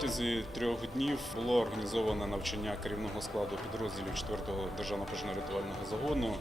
протязі трьох днів було організоване навчання керівного складу підрозділів 4-го державного пожежно-рятувального загону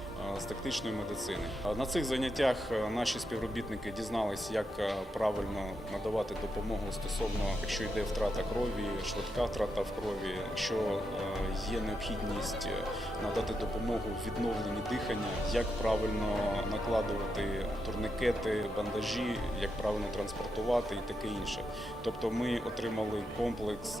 е, з тактичної медицини. На цих заняттях е, наші співробітники дізнались, як е, правильно надавати допомогу стосовно, якщо йде втрата крові, швидка втрата в крові, е, є необхідність е, надати допомогу в відновленні дихання, як правильно накладувати турникети, бандажі, як правильно транспортувати і таке інше. Тобто ми отримали комплекс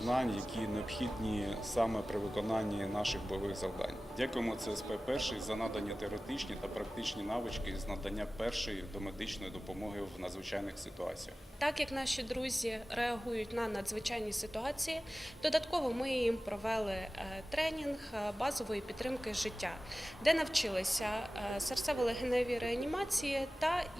знань, які необхідні саме при виконанні наших бойових завдань. Дякуємо ЦСП перший за надані теоретичні та практичні навички з надання першої домедичної допомоги в надзвичайних ситуаціях. Так як наші друзі реагують на надзвичайні ситуації, додатково ми їм провели е, тренінг е, базової підтримки життя, де навчилися е, серцево-легеневій реанімації та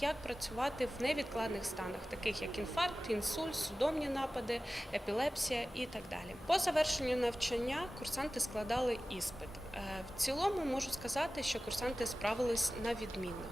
як працювати в невідкладних станах, таких як інфаркт, інсульт, судомні напади, епілепсія і так далі. По завершенню навчання курсанти складали іспит. Е, В цілому можу сказати, що курсанти справились на відмінно.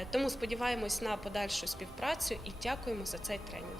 Е, Тому сподіваємось на подальшу співпрацю і дякуємо за цей тренінг.